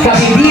Casi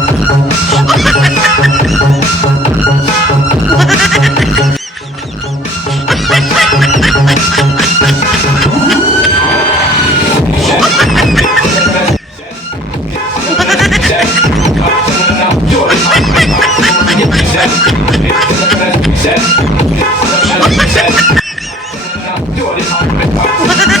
Ha ha ha!